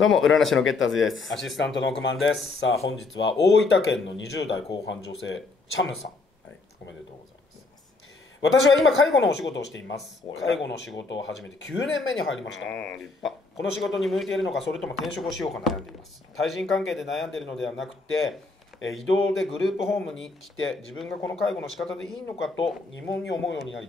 どうも占い師のゲッターズです。アシスタントの億万です。さあ本日は大分県の20代後半女性チャムさん、はい。おめでとうございます。私は今介護のお仕事をしています。介護の仕事を始めて9年目に入りました。うん立派。この仕事に向いているのかそれとも転職をしようか悩んでいます。対人関係で悩んでいるのではなくてえー移動でグループホームに来て自分がこの介護の仕方でいいのかと疑問に思うようになり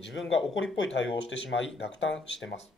自分が怒りっぽい対応をしてしまい落胆してます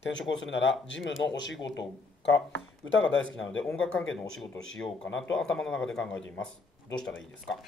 転職をするなら事務のお仕事か歌が大好きなので音楽関係のお仕事をしようかなと頭の中で考えています。どうしたらいいですか？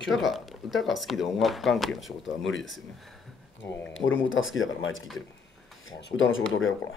歌が歌が好きで音楽関係の仕事は無理ですよね。俺も歌好きだから毎日聴いてる歌の仕事俺やろうかな。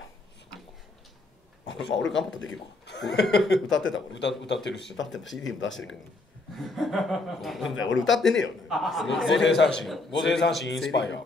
まあ俺頑張ったらできるか。歌ってた俺。歌歌ってるし。歌っても CD も出してるけど。俺歌ってねえよ午前三振午前三振インスパイア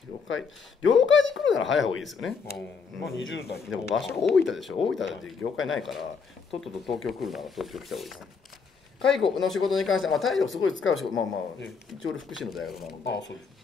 セリフ言ってるだけうん業界業界に来るなら早い方がいいですよね。うん。まあ20代でも場所が大分でしょ。大分だって業界ないからとっとと東京来るなら東京来た方がいい。ですね介護の仕事に関しては、まあ、体力すごい使う仕事まあまあえ一応俺福祉の大学なの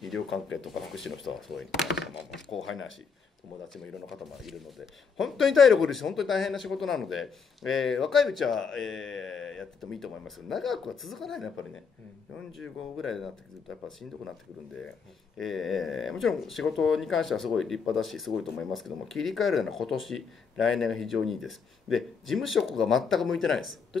で医療関係とか福祉の人はそういうに関してはまあまあ後輩ないし友達もいろんな方もいるので本当に体力いるし本当に大変な仕事なので、えー若いうちは、えーやっててもいいと思います。けど長くは続かないのやっぱりね。45ぐらいになってくるとやっぱしんどくなってくるんで、えーもちろん仕事に関してはすごい立派だしすごいと思いますけども切り替えるなら今年来年が非常にいいです。で事務職が全く向いてないです。ど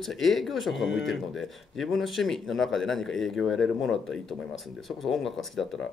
っちか営業職が向いてるので自分の趣味の中で何か営業をやれるものだったらいいと思いますんでそれこそ音楽が好きだったら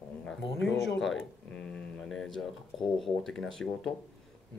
音楽マネージャーとか？界うん。マネージャーか広報的な仕事、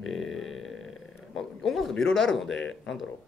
えーまあ、音楽でもいろいろあるのでなんだろ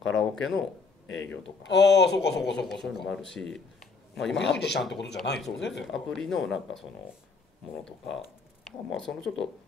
う。カラオケの営業とか。ああそうかそうかそうかそういうのもあるし、まあ、ミ今ュージシャンってことじゃないんですよねアプリのなんかそのものとか。まあまあそのちょっと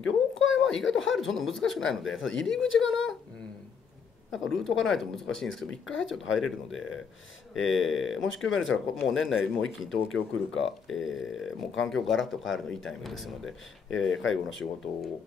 業界は意外と入るとそんな難しくないのでただ入り口がな。うんなんかルートがないと難しいんですけど一回入っちゃうと入れるので、えーもし興味ある人はもう年内もう一気に東京来るか、えーもう環境ガラッと変えるのいいタイミングですので、えー介護の仕事を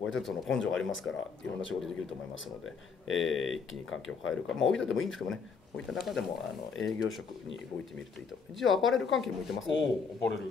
割とその根性がありますからいろんな仕事できると思いますので、えー一気に環境を変えるか。まあ大分でもいいんですけどね。大分の中でもあの営業職に動いてみるといいと一応アパレル関係向いてますおお溺れる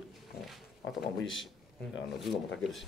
うん。頭もいいし、うん。あの頭脳も炊けるし。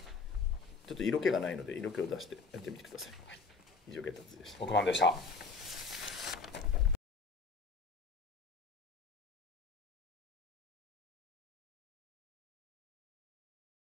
ちょっと色気がないので色気を出してやってみてください、以上ゲッターズでした。億万でした。